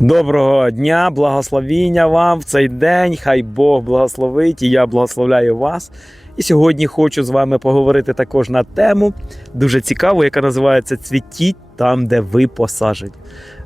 Доброго дня, благословіння вам в цей день. Хай Бог благословить і я благословляю вас. І сьогодні хочу з вами поговорити також на тему дуже цікаву, яка називається Цвітіть там, де ви посаджені.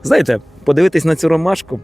Знаєте, подивитись на цю ромашку.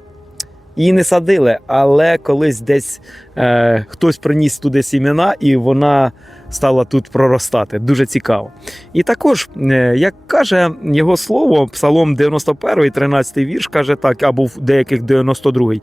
Її не садили, але колись десь е, хтось приніс туди сімена, і вона стала тут проростати. Дуже цікаво. І також, е, як каже його слово, Псалом 91, 13 вірш, каже так, або в деяких 92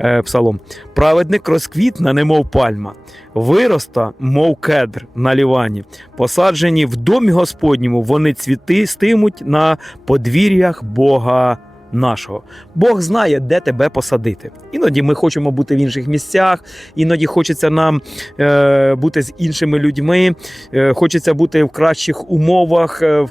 е, псалом. Праведник розквітне, немов пальма, вироста, мов кедр на лівані. Посаджені в домі Господньому, вони цвіти стимуть на подвір'ях Бога нашого. Бог знає, де тебе посадити. Іноді ми хочемо бути в інших місцях, іноді хочеться нам е, бути з іншими людьми, е, хочеться бути в кращих умовах, е, в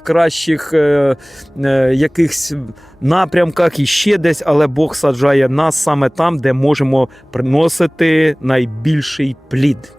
кращих е, е, якихось напрямках і ще десь, але Бог саджає нас саме там, де можемо приносити найбільший плід.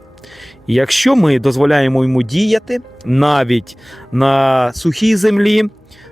І якщо ми дозволяємо йому діяти, навіть на сухій землі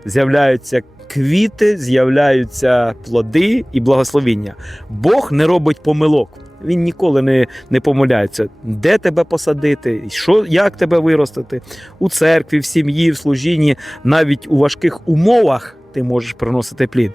з'являються квіти, з'являються плоди і благословіння. Бог не робить помилок. Він ніколи не, не помиляється, де тебе посадити, що, як тебе виростити у церкві, в сім'ї, в служінні, навіть у важких умовах ти можеш приносити плід.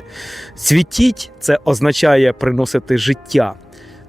Цвітіть це означає приносити життя.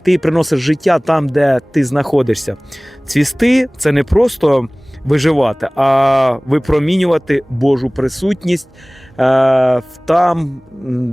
Ти приносиш життя там, де ти знаходишся. Цвісти це не просто виживати, а випромінювати Божу присутність в там,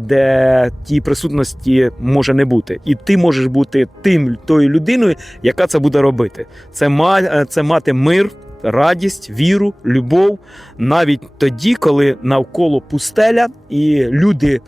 де тій присутності може не бути. І ти можеш бути тим тою людиною, яка це буде робити. Це, е, це мати мир. Радість, віру, любов навіть тоді, коли навколо пустеля, і люди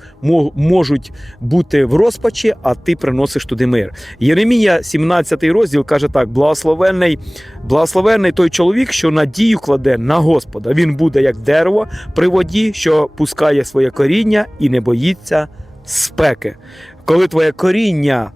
можуть бути в розпачі, а ти приносиш туди мир. Єремія, 17 розділ, каже так: благословенний, благословенний той чоловік, що надію кладе на Господа. Він буде як дерево при воді, що пускає своє коріння і не боїться спеки. Коли твоє коріння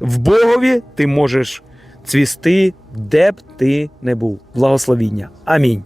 в Богові, ти можеш цвісти, де б ти не був. Благословіння. Амінь.